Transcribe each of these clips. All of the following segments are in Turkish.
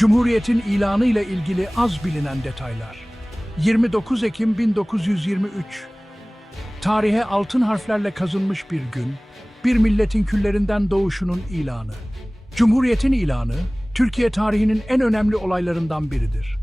Cumhuriyetin ilanı ile ilgili az bilinen detaylar. 29 Ekim 1923 Tarihe altın harflerle kazınmış bir gün, bir milletin küllerinden doğuşunun ilanı. Cumhuriyetin ilanı, Türkiye tarihinin en önemli olaylarından biridir.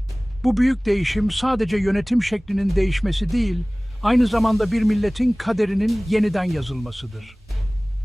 Bu büyük değişim sadece yönetim şeklinin değişmesi değil, aynı zamanda bir milletin kaderinin yeniden yazılmasıdır.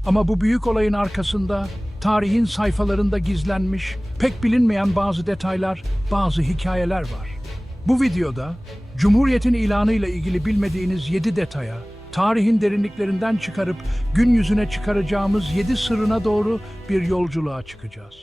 Ama bu büyük olayın arkasında tarihin sayfalarında gizlenmiş, pek bilinmeyen bazı detaylar, bazı hikayeler var. Bu videoda Cumhuriyet'in ilanı ile ilgili bilmediğiniz 7 detaya, tarihin derinliklerinden çıkarıp gün yüzüne çıkaracağımız 7 sırrına doğru bir yolculuğa çıkacağız.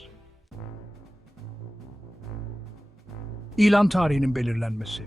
İlan tarihinin belirlenmesi.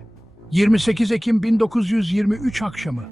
28 Ekim 1923 akşamı.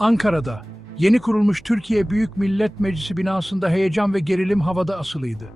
Ankara'da yeni kurulmuş Türkiye Büyük Millet Meclisi binasında heyecan ve gerilim havada asılıydı.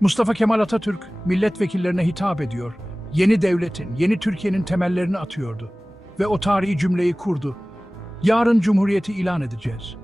Mustafa Kemal Atatürk milletvekillerine hitap ediyor. Yeni devletin, yeni Türkiye'nin temellerini atıyordu. Ve o tarihi cümleyi kurdu. Yarın Cumhuriyeti ilan edeceğiz.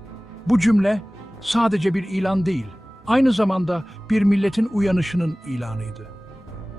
Bu cümle sadece bir ilan değil, aynı zamanda bir milletin uyanışının ilanıydı.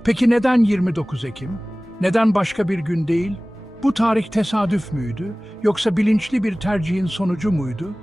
Peki neden 29 Ekim? Neden başka bir gün değil? Bu tarih tesadüf müydü yoksa bilinçli bir tercihin sonucu muydu?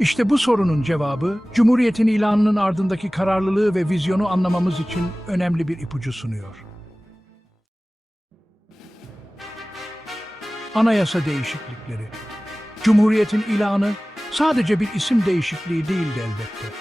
İşte bu sorunun cevabı Cumhuriyet'in ilanının ardındaki kararlılığı ve vizyonu anlamamız için önemli bir ipucu sunuyor. Anayasa değişiklikleri. Cumhuriyet'in ilanı sadece bir isim değişikliği değildi elbette.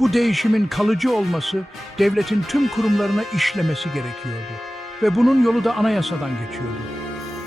Bu değişimin kalıcı olması devletin tüm kurumlarına işlemesi gerekiyordu ve bunun yolu da anayasadan geçiyordu.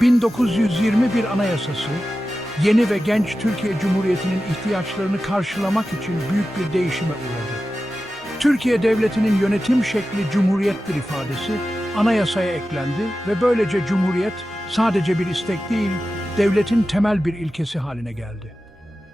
1921 Anayasası yeni ve genç Türkiye Cumhuriyeti'nin ihtiyaçlarını karşılamak için büyük bir değişime uğradı. Türkiye Devleti'nin yönetim şekli cumhuriyettir ifadesi anayasaya eklendi ve böylece cumhuriyet sadece bir istek değil, devletin temel bir ilkesi haline geldi.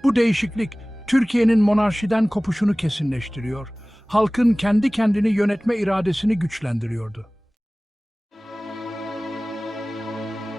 Bu değişiklik Türkiye'nin monarşiden kopuşunu kesinleştiriyor, halkın kendi kendini yönetme iradesini güçlendiriyordu.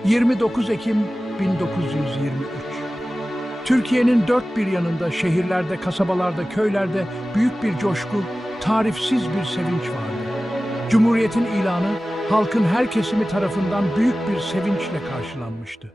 29 Ekim 1923 Türkiye'nin dört bir yanında, şehirlerde, kasabalarda, köylerde büyük bir coşku, tarifsiz bir sevinç vardı. Cumhuriyetin ilanı, halkın her kesimi tarafından büyük bir sevinçle karşılanmıştı.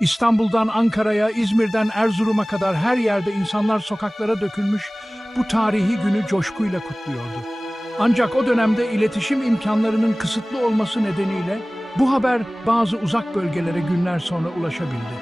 İstanbul'dan Ankara'ya, İzmir'den Erzurum'a kadar her yerde insanlar sokaklara dökülmüş, bu tarihi günü coşkuyla kutluyordu. Ancak o dönemde iletişim imkanlarının kısıtlı olması nedeniyle bu haber bazı uzak bölgelere günler sonra ulaşabildi.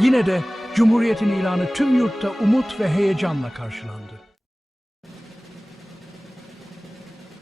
Yine de Cumhuriyet'in ilanı tüm yurtta umut ve heyecanla karşılandı.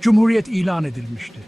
Cumhuriyet ilan edilmişti.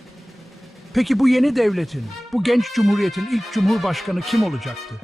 Peki bu yeni devletin, bu genç cumhuriyetin ilk cumhurbaşkanı kim olacaktı?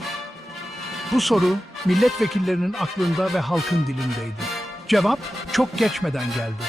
Bu soru milletvekillerinin aklında ve halkın dilindeydi. Cevap çok geçmeden geldi.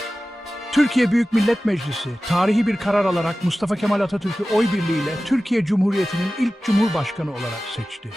Türkiye Büyük Millet Meclisi tarihi bir karar alarak Mustafa Kemal Atatürk'ü oy birliğiyle Türkiye Cumhuriyeti'nin ilk cumhurbaşkanı olarak seçti.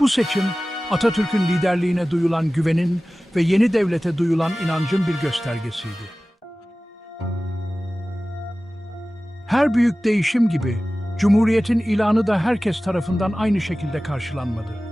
Bu seçim Atatürk'ün liderliğine duyulan güvenin ve yeni devlete duyulan inancın bir göstergesiydi. Her büyük değişim gibi Cumhuriyet'in ilanı da herkes tarafından aynı şekilde karşılanmadı.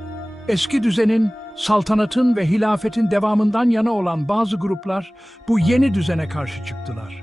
Eski düzenin, saltanatın ve hilafetin devamından yana olan bazı gruplar bu yeni düzene karşı çıktılar.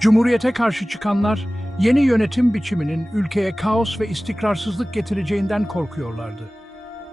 Cumhuriyete karşı çıkanlar yeni yönetim biçiminin ülkeye kaos ve istikrarsızlık getireceğinden korkuyorlardı.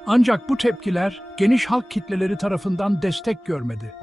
Ancak bu tepkiler geniş halk kitleleri tarafından destek görmedi.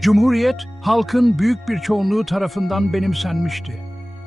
Cumhuriyet halkın büyük bir çoğunluğu tarafından benimsenmişti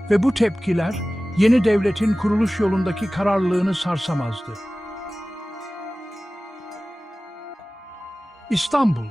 ve bu tepkiler yeni devletin kuruluş yolundaki kararlılığını sarsamazdı. İstanbul,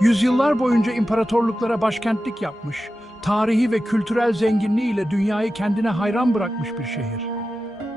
yüzyıllar boyunca imparatorluklara başkentlik yapmış, tarihi ve kültürel zenginliğiyle dünyayı kendine hayran bırakmış bir şehir.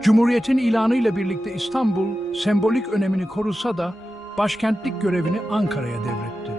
Cumhuriyetin ilanıyla birlikte İstanbul, sembolik önemini korusa da başkentlik görevini Ankara'ya devretti.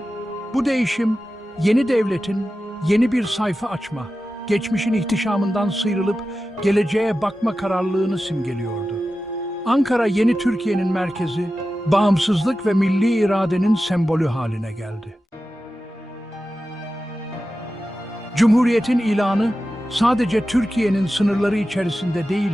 Bu değişim, yeni devletin yeni bir sayfa açma, geçmişin ihtişamından sıyrılıp geleceğe bakma kararlılığını simgeliyordu. Ankara yeni Türkiye'nin merkezi, bağımsızlık ve milli iradenin sembolü haline geldi. Cumhuriyetin ilanı sadece Türkiye'nin sınırları içerisinde değil,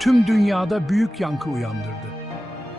tüm dünyada büyük yankı uyandırdı.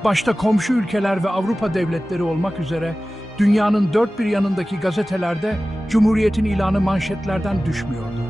Başta komşu ülkeler ve Avrupa devletleri olmak üzere dünyanın dört bir yanındaki gazetelerde Cumhuriyetin ilanı manşetlerden düşmüyordu.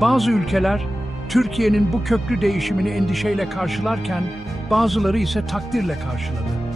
Bazı ülkeler Türkiye'nin bu köklü değişimini endişeyle karşılarken bazıları ise takdirle karşıladı.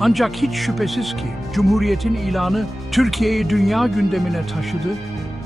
Ancak hiç şüphesiz ki Cumhuriyet'in ilanı Türkiye'yi dünya gündemine taşıdı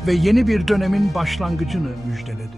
ve yeni bir dönemin başlangıcını müjdeledi.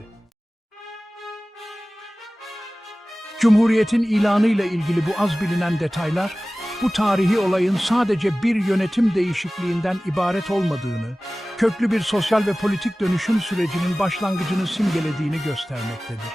Cumhuriyet'in ilanıyla ilgili bu az bilinen detaylar, bu tarihi olayın sadece bir yönetim değişikliğinden ibaret olmadığını, köklü bir sosyal ve politik dönüşüm sürecinin başlangıcını simgelediğini göstermektedir.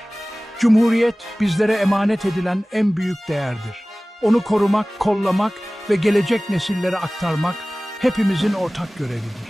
Cumhuriyet bizlere emanet edilen en büyük değerdir. Onu korumak, kollamak ve gelecek nesillere aktarmak hepimizin ortak görevidir.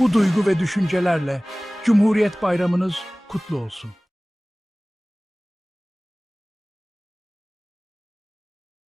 Bu duygu ve düşüncelerle Cumhuriyet Bayramınız kutlu olsun.